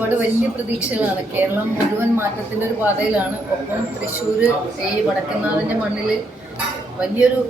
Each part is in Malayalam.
ഒരുപാട് വലിയ പ്രതീക്ഷകളാണ്. കേരളം മുഴുവൻ മാറ്റത്തിന്റെ ഒരു പാതയിലാണ്. ഒപ്പം തൃശ്ശൂർ ഈ വടക്കുന്നാഥന്റെ മണ്ണിൽ വലിയൊരു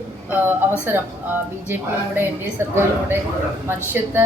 അവസരം ബി ജെ പിയിലൂടെ എൻ ഡി എ സർക്കാരിലൂടെ മനുഷ്യത്വ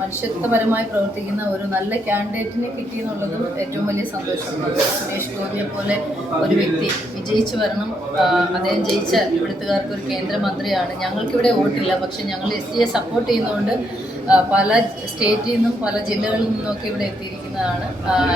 മനുഷ്യത്വപരമായി പ്രവർത്തിക്കുന്ന ഒരു നല്ല കാൻഡിഡേറ്റിനെ കിട്ടി എന്നുള്ളതും ഏറ്റവും വലിയ സന്തോഷമാണ് സുരേഷ് ഗോപിയെ പോലെ ഒരു വ്യക്തി വിജയിച്ചു വരണം അദ്ദേഹം ജയിച്ച ഇവിടുത്തുകാർക്ക് ഒരു കേന്ദ്രമന്ത്രിയാണ്. ഞങ്ങൾക്കിവിടെ വോട്ടില്ല പക്ഷെ ഞങ്ങൾ എസ് സിയെ സപ്പോർട്ട് ചെയ്യുന്നതുകൊണ്ട് പല സ്റ്റേറ്റിൽ നിന്നും പല ജില്ലകളിൽ നിന്നൊക്കെ ഇവിടെ എത്തിയിരിക്കുന്നതാണ്.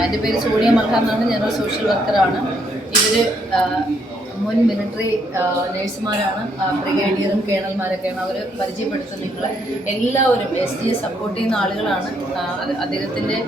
എന്റെ പേര് സോണിയ മൽഹ എന്നാണ്. ഞാനൊരു സോഷ്യൽ വർക്കറാണ് ഇവർ മുൻ മിലിറ്ററി നഴ്സുമാരാണ് ബ്രിഗേഡിയറും കേണൽമാരൊക്കെയാണ് അവർ പരിചയപ്പെടുത്തുന്ന നിങ്ങളെ എല്ലാവരും എസ് ഡിയെ സപ്പോർട്ട് ചെയ്യുന്ന ആളുകളാണ്. അദ്ദേഹത്തിന്റെ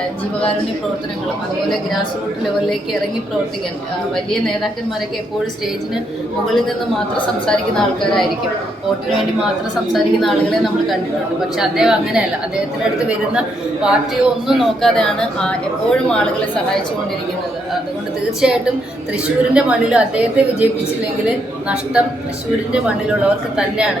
ജീവകാരുണ്യ പ്രവർത്തനങ്ങളും അതുപോലെ ഗ്രാസ് റൂട്ട് ലെവലിലേക്ക് ഇറങ്ങി പ്രവർത്തിക്കാൻ വലിയ നേതാക്കന്മാരൊക്കെ എപ്പോഴും സ്റ്റേജിന് മുകളിൽ നിന്ന് മാത്രം സംസാരിക്കുന്ന ആൾക്കാരായിരിക്കും. വോട്ടിന് വേണ്ടി മാത്രം സംസാരിക്കുന്ന ആളുകളെ നമ്മൾ കണ്ടിട്ടുണ്ട്. പക്ഷെ അദ്ദേഹം അങ്ങനെയല്ല. അദ്ദേഹത്തിന്റെ അടുത്ത് വരുന്ന പാർട്ടിയോ ഒന്നും നോക്കാതെയാണ് എപ്പോഴും ആളുകളെ സഹായിച്ചുകൊണ്ടിരിക്കുന്നത്. അതുകൊണ്ട് തീർച്ചയായിട്ടും തൃശ്ശൂരിന്റെ മണ്ണിൽ അദ്ദേഹത്തെ വിജയിപ്പിച്ചില്ലെങ്കിൽ നഷ്ടം തൃശ്ശൂരിന്റെ മണ്ണിലുള്ളവർക്ക് തന്നെയാണ്.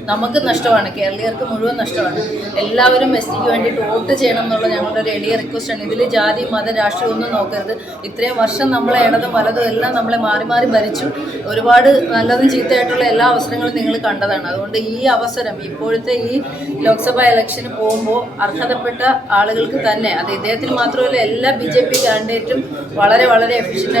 നമുക്ക് നഷ്ടമാണ്. കേരളീയർക്ക് മുഴുവൻ നഷ്ടമാണ്. എല്ലാവരും എസ് സിക്ക് വേണ്ടിയിട്ട് വോട്ട് ചെയ്യണം എന്നുള്ള ഞങ്ങളുടെ ഒരു എളിയ റിക്വസ്റ്റാണ് ഇതിൽ ജാതി മത രാഷ്ട്രീയം ഒന്നും നോക്കരുത്. ഇത്രയും വർഷം നമ്മളെ ഇടതും വലതും എല്ലാം നമ്മളെ മാറി മാറി ഭരിച്ചു. ഒരുപാട് നല്ലതും ചീത്തയായിട്ടുള്ള എല്ലാ അവസരങ്ങളും നിങ്ങൾ കണ്ടതാണ്. അതുകൊണ്ട് ഈ അവസരം ഇപ്പോഴത്തെ ഈ ലോക്സഭാ ഇലക്ഷന് പോകുമ്പോൾ അർഹതപ്പെട്ട ആളുകൾക്ക് തന്നെ അത് ഇദ്ദേഹത്തിന് മാത്രമല്ല എല്ലാ ബി ജെ പി കാൻഡിഡേറ്റും വളരെ വളരെ എഫിഷ്യന്റ്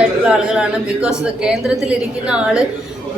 ആയിട്ടുള്ള ആളുകളാണ്. ബിക്കോസ് കേന്ദ്രത്തിലിരിക്കുന്ന ആൾ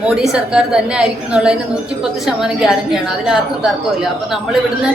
മോഡി സർക്കാർ തന്നെ ആയിരിക്കും എന്നുള്ളതിന് നൂറ്റിപ്പത്ത് ശതമാനം ഗ്യാരണ്ടിയാണ്. അതിലാർക്കും തർക്കമില്ല. അപ്പം നമ്മൾ ഇവിടുന്ന്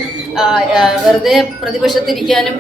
വെറുതെ പ്രതിപക്ഷത്തിരിക്കാനും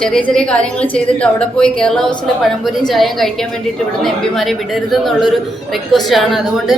ചെറിയ ചെറിയ കാര്യങ്ങൾ ചെയ്തിട്ട് അവിടെ പോയി കേരള ഹൗസിലെ പഴംപൊരിയും ചായയും കഴിക്കാൻ വേണ്ടിയിട്ട് ഇവിടുന്ന് എം പിമാരെ വിടരുതെന്നുള്ളൊരു റിക്വസ്റ്റാണ് അതുകൊണ്ട്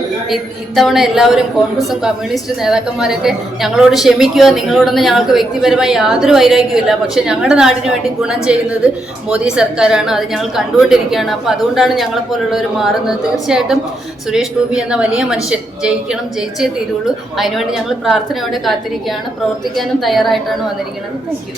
ഇത്തവണ എല്ലാവരും കോൺഗ്രസും കമ്മ്യൂണിസ്റ്റ് നേതാക്കന്മാരൊക്കെ ഞങ്ങളോട് ക്ഷമിക്കുക. നിങ്ങളോടൊന്നും ഞങ്ങൾക്ക് വ്യക്തിപരമായി യാതൊരു വൈരാഗ്യമില്ല പക്ഷേ ഞങ്ങളുടെ നാടിന് വേണ്ടി ഗുണം ചെയ്യുന്നത് മോദി സർക്കാരാണ്. അത് ഞങ്ങൾ കണ്ടുകൊണ്ടിരിക്കുകയാണ്. അപ്പോൾ അതുകൊണ്ടാണ് ഞങ്ങളെപ്പോലുള്ളവർ മാറുന്നത്. തീർച്ചയായിട്ടും സുരേഷ് ഗോപി എന്ന വലിയ മനുഷ്യൻ ജയിക്കണം ജയിച്ചേ തീരുള്ളൂ. അതിനുവേണ്ടി ഞങ്ങൾ പ്രാർത്ഥനയോടെ കാത്തിരിക്കുകയാണ്. പ്രവർത്തിക്കാനും തയ്യാറായിട്ടാണ് വന്നിരിക്കുന്നത്. താങ്ക്